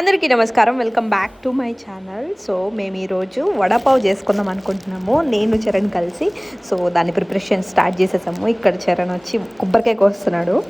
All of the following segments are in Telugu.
అందరికీ నమస్కారం. Welcome back to my channel so మేము ఈరోజు వడపావ్ చేసుకుందాం అనుకుంటున్నాము. నేను చరణ్ కలిసి. సో దాని ప్రిపరేషన్ స్టార్ట్ చేసేసాము. ఇక్కడ చరణ్ వచ్చి కొబ్బరికాయ కోస్తున్నాడు.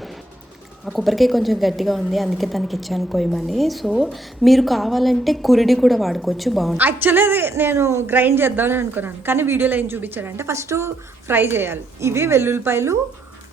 ఆ కొబ్బరికాయ కొంచెం గట్టిగా ఉంది. అందుకే తనకి ఇచ్చాను కొయ్యమని. సో మీరు కావాలంటే కురిడి కూడా వాడుకోవచ్చు. బాగుంటుంది. యాక్చువల్లీ నేను గ్రైండ్ చేద్దామని అనుకున్నాను. కానీ వీడియోలో ఏం చూపించాడంటే ఫస్ట్ ఫ్రై చేయాలి. ఇవి వెల్లుల్లిపాయలు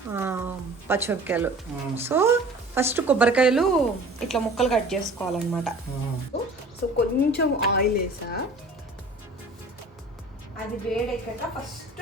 ఆ, పచ్చిమిరపకాయలు. సో ఫస్ట్ కొబ్బరికాయలు ఇట్లా ముక్కలు కట్ చేసుకోవాలన్నమాట. సో కొంచెం ఆయిల్ వేసా. అది వేడెక్కాక ఫస్ట్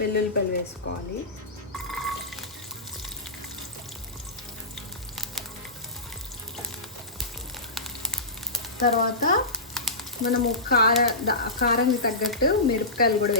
వెల్లుల్లిపల్లి వేసుకోవాలి. తర్వాత మనము కార కారానికి కారంకి తగ్గట్టు మిరపకాయలు కూడా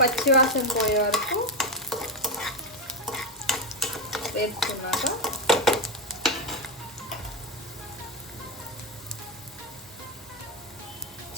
పచ్చివాసం పోయే వరకు వేసుకున్నాక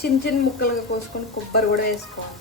చిన్న చిన్న ముక్కలుగా కోసుకొని కొబ్బరి కూడా వేసుకోవాలి.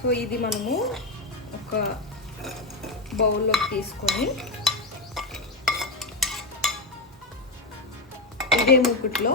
సో ఇది మనము ఒక బౌల్లోకి తీసుకొని ఇదే మూకుట్లో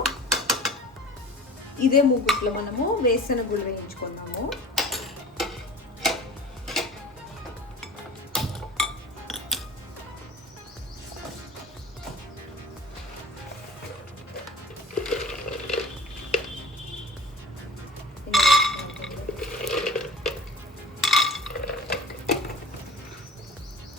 ఇదే మూకుట్లో మనము వేసిన గుళ్ళు వేయించుకున్నాము.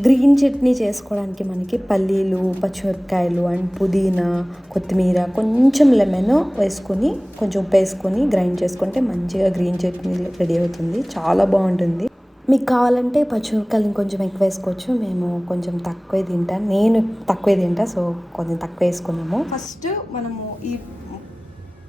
గ్రీన్ చట్నీ చేసుకోవడానికి మనకి పల్లీలు పచ్చిమిరపకాయలు అండ్ పుదీనా కొత్తిమీర కొంచెం లెమన్ వేసుకొని కొంచెం ఉప్పు వేసుకొని గ్రైండ్ చేసుకుంటే మంచిగా గ్రీన్ చట్నీ రెడీ అవుతుంది. చాలా బాగుంటుంది. మీకు కావాలంటే పచ్చిమిరపకాయలు ఇంకొంచెం ఎక్కువ వేసుకోవచ్చు. మేము కొంచెం తక్కువే తింటా. నేను తక్కువే తింటా సో కొంచెం తక్కువ వేసుకున్నాము. ఫస్ట్ మనము ఈ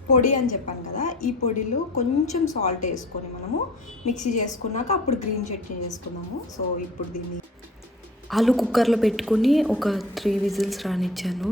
పొడి అని చెప్పాను కదా ఈ పొడిలో కొంచెం సాల్ట్ వేసుకొని మనము మిక్సీ చేసుకున్నాక అప్పుడు గ్రీన్ చట్నీ చేసుకున్నాము. సో ఇప్పుడు దీన్ని ఆలు కుక్కర్లో పెట్టుకుని ఒక త్రీ విజిల్స్ రానిచ్చాను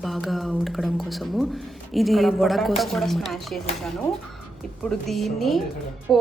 బాగా ఉడకడం కోసము. ఇది వడ కోసం కూడా. స్మాష్ చేసేసాను. ఇప్పుడు దీన్ని పో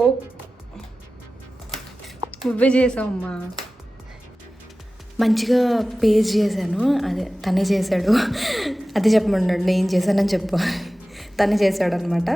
నువ్వే చేసావమ్మా. మంచిగా పేస్ట్ చేశాను. అదే తనే చేశాడు. అదే చెప్పమన్నాడు నేను చేశానని చెప్పు. తనే చేశాడు అనమాట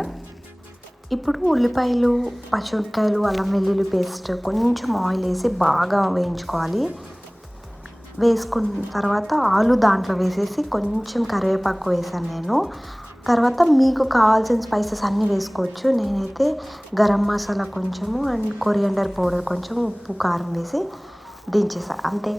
ఇప్పుడు ఉల్లిపాయలు పచ్చిమిరపకాయలు అల్లం వెల్లుల్లి పేస్ట్ కొంచెం ఆయిల్ వేసి బాగా వేయించుకోవాలి. వేసుకున్న తర్వాత ఆలు దాంట్లో వేసేసి కొంచెం కరివేపాకు వేసాను నేను. తర్వాత మీకు కావాల్సిన స్పైసెస్ అన్నీ వేసుకోవచ్చు. నేనైతే గరం మసాలా కొంచెము అండ్ కొరియండర్ పౌడర్ కొంచెం ఉప్పు కారం వేసి దించేసా. అంతే.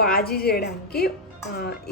బాజీ చేయడానికి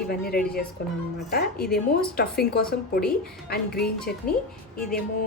ఇవన్నీ రెడీ చేసుకున్నాను అనమాట ఇదేమో స్టఫింగ్ కోసం పొడి అండ్ గ్రీన్ చట్నీ. ఇదేమో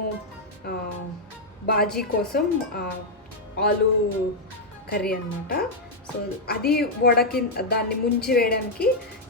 బాజీ కోసం ఆలు కర్రీ అనమాట సో అది వడకి దాన్ని ముంచి వేయడానికి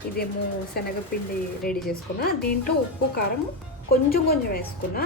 ఇదేమో శనగపిండి రెడీ చేసుకున్నా. దీంట్లో ఉప్పు కారం కొంచెం కొంచెం వేసుకున్నా.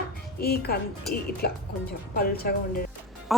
ఈ కన్ ఈ ఇట్లా కొంచెం పలుచగా ఉండే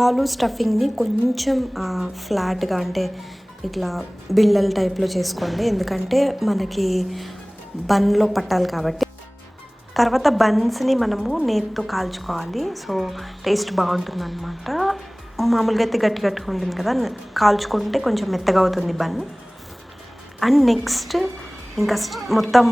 ఆలు స్టఫింగ్ని కొంచెం ఫ్లాట్గా అంటే ఇట్లా బిళ్ళల టైప్లో చేసుకోండి. ఎందుకంటే మనకి బన్లో పట్టాలి కాబట్టి. తర్వాత బన్స్ని మనము నేతితో కాల్చుకోవాలి. సో టేస్ట్ బాగుంటుంది అనమాట మామూలుగా అయితే గట్టి గట్టిగా ఉంటుంది కదా కాల్చుకుంటే కొంచెం మెత్తగా అవుతుంది బన్. అండ్ నెక్స్ట్ ఇంకా మొత్తం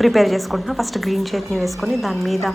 ప్రిపేర్ చేసుకుంటున్నా. ఫస్ట్ గ్రీన్ చట్నీ వేసుకొని దాని మీద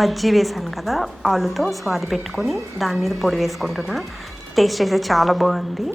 బజ్జీ వేసాను కదా ఆలుతో. సో అది పెట్టుకొని దాని మీద పొడి వేసుకుంటున్నా. టేస్ట్ చేస్తే చాలా బాగుంది.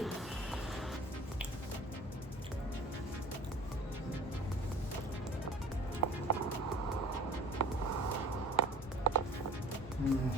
Hmm.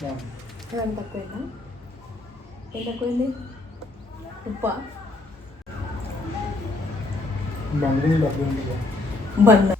Hmm. ఎంత తక్కువైనా ఎంత తక్కువైంది? ఉప్పా? బన్న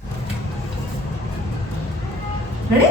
రెడీ?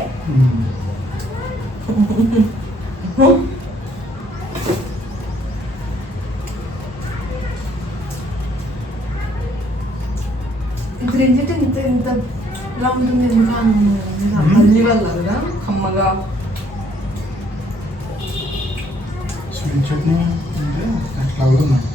ఇంత ఇంత ఇలా ఉంటుంది ఎందుకు మళ్ళీ వల్ల కదా కమ్మగా. గ్రీన్ చట్నీ అంటే నెక్స్ట్ లెవెల్ ఉన్నాడు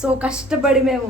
సో కష్టపడి మేము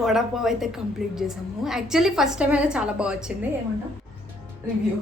వడపావ్ అయితే కంప్లీట్ చేసాము. యాక్చువల్లీ ఫస్ట్ టైం అయితే చాలా బాగా వచ్చింది. ఏమన్నా రివ్యూ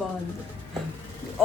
బాగుంది.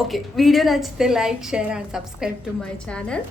ఓకే వీడియో నచ్చితే like share and subscribe to my channel.